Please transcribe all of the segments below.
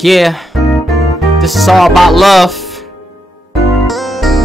Yeah, this is all about love.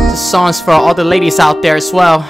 This song's for all the ladies out there as well.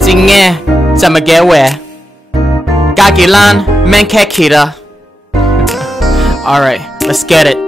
今夜怎么结尾？加几烂 man Alright, let's get it.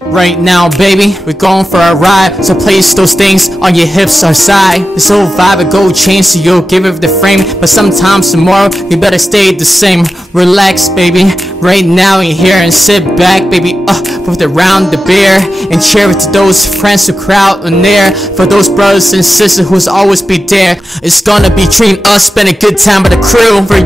Right now, baby, we're going for a ride. So place those things on your hips or side. This whole vibe a gold chain, so you'll give it the frame. But sometimes tomorrow, you better stay the same. Relax, baby. Right now, you're here and sit back, baby. Uh, with around the beer and it to those friends who crowd on there. For those brothers and sisters who's always be there. It's gonna be treating us, spend a good time with the crew. For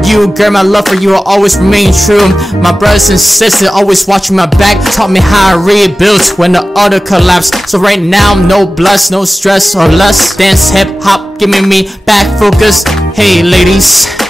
you, girl, my love for you will always remain true. My brothers and sisters always watching my back, taught me how to rebuild when the other collapsed So right now no bloods, no stress or lust Dance hip hop giving me back focus Hey ladies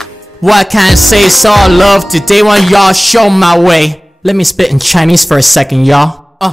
What can I say it's all love Today when y'all show my way Let me spit in Chinese for a second y'all uh.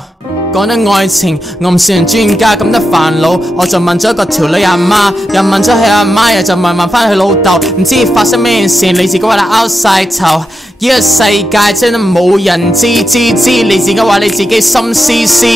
講得愛情，我唔算專家咁得煩惱，我就問咗個條女阿媽，又問咗佢阿媽，又就問問翻佢老豆，唔知發生咩事，你自己話你拗晒頭。呢個世界真係冇人知知知，你自己話你自己心思思，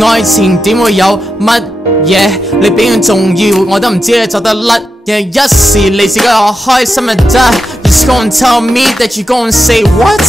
愛情點會有乜嘢？你比佢重要，我都唔知你做得甩。一時你自己我開心就得。Just gonna tell me that you gonna say what？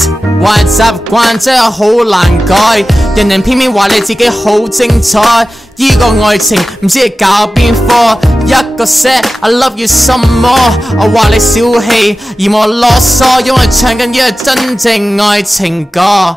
坏习惯真系好难改，人人偏偏话你自己好精彩。呢个爱情唔知系搞边科，一个 set I love you some more，我话你小气，而我啰嗦，因为唱紧呢个真正爱情歌。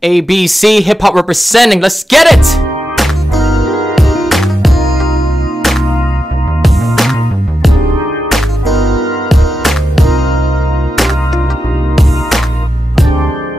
A B C hip hop representing，let's get it。